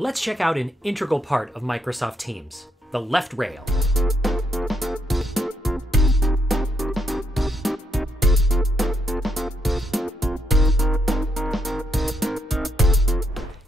let's check out an integral part of Microsoft Teams, the left rail.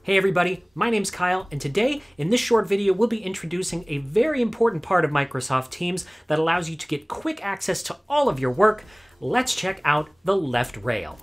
Hey everybody, my name's Kyle, and today in this short video we'll be introducing a very important part of Microsoft Teams that allows you to get quick access to all of your work. Let's check out the left rail.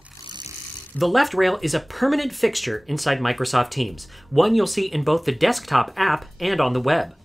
The left rail is a permanent fixture inside Microsoft Teams, one you'll see in both the desktop app and on the web.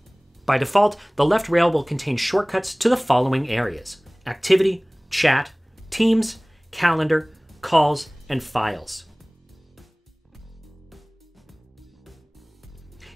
By default, the left rail will contain shortcuts to the following areas Activity, Chat, Teams, Calendar, Calls, and Files.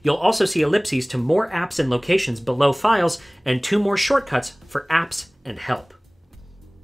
You'll also see ellipses to more apps and locations below files, and two more shortcuts for apps and help.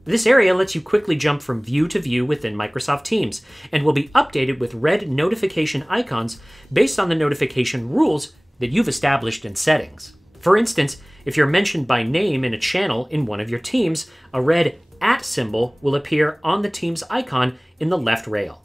This area lets you quickly jump from view to view within Microsoft Teams, and will be updated with red notification icons based on the notification rules that you've established in settings. For instance, if you're mentioned by name in a channel in one of your teams, a red at symbol will appear on the team's icon in the left rail.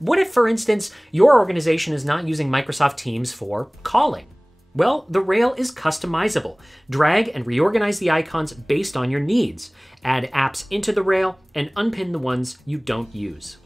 What if, for instance, your organization is not using Microsoft Teams for calling? Well, the rail is customizable. Drag and reorganize the icons based on your needs. Add apps into the rail and unpin the ones you don't use.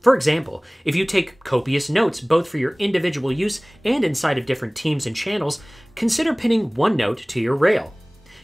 For example, if you take copious notes both for your individual use and inside of different teams and channels, consider pinning OneNote to your rail.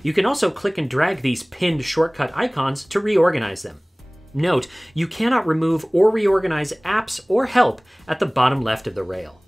You can also click and drag these pinned shortcut icons to reorganize them. Note, you cannot remove or reorganize apps or help at the bottom left of the rail.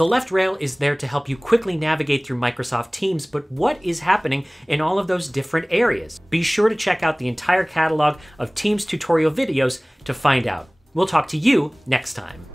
The left rail is there to help you quickly navigate through Microsoft Teams, but what is happening in all of those different areas? Be sure to check out the entire catalog of Teams tutorial videos to find out. We'll talk to you next time.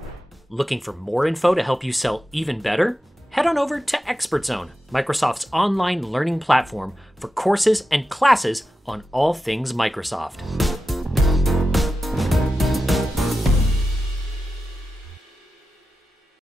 Looking for more info to help you sell even better? head on over to ExpertZone, Microsoft's online learning platform for courses and classes on all things Microsoft.